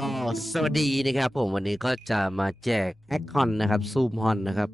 ก็สวัสดีนะครับผมวันนี้ก็จะมาแจกแฮกคอนนะครับซูมฮอนนะครับ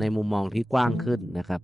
ในมุมมองที่กว้างขึ้นนะครับ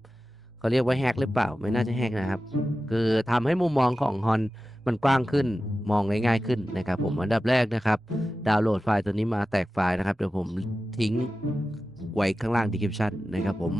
เขาเรียกว่าแฮกหรือเปล่าไม่น่าจะแฮกนะครับ คือทำให้มุมมองของฮอนมันกว้างขึ้นมองได้ง่ายขึ้นนะครับ ผมอันดับแรกนะครับ ดาวน์โหลดไฟล์ตัวนี้มาแตกไฟล์นะครับเดี๋ยวผมทิ้งไว้ข้างล่าง description นะครับผม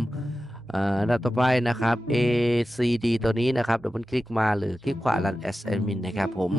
อันดับต่อไปนะครับ ACD ตัวนี้นะครับเดี๋ยวมันคลิกมาหรือคลิกขวา run as admin นะครับผม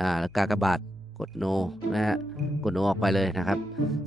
อ่าล้วกากบาท กด no นะฮะกด no ออกไปเลยนะครับ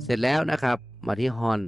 เสร็จแล้วนะครับมาที่ hon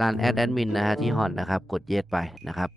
run as admin นะฮะที่ hon นะครับ กด yes ไปนะครับ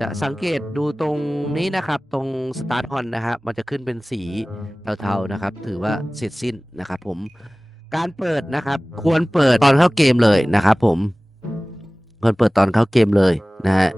จะสังเกตดูตรงนี้นะครับ ตรง start hon นะครับมันจะขึ้นเป็นสีเทาๆนะครับ ถือว่าเสร็จสิ้นนะครับ ผมการเปิดนะครับ ควรเปิดตอนเข้าเกมเลยนะครับ ผมควรเปิดตอนเข้าเกมเลยนะฮะ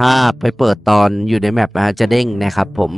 ถ้าไปเปิดตอนอยู่ในแมปนะฮะจะเด้งนะครับ ผม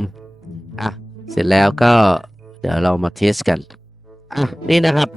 อะ เสร็จแล้วก็เดี๋ยวเรามาเทสกัน อะ นี่นะครับ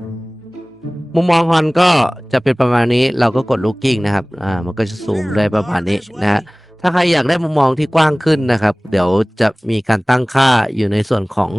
มุมมองฮอนก็จะเป็นประมาณนี้เราก็กดลูกกิ้งนะครับ อ่า มันก็จะซูมได้ประมาณนี้นะฮะถ้าใครอยากได้มุมมองที่กว้างขึ้นนะครับ เดี๋ยวจะมีการตั้งค่าอยู่ในส่วนของ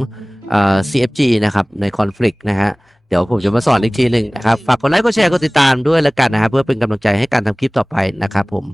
เอ่อ CFG นะครับ ใน conflict นะฮะ เดี๋ยวผมจะมาสอนอีกทีหนึ่งนะครับ ฝากกดไลค์ กดแชร์ กดติดตามด้วยแล้วกันนะครับ เพื่อเป็นกำลังใจให้การทำคลิปต่อไปนะครับผม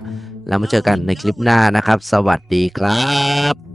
แล้วมาเจอกันในคลิปหน้านะครับ สวัสดีครับ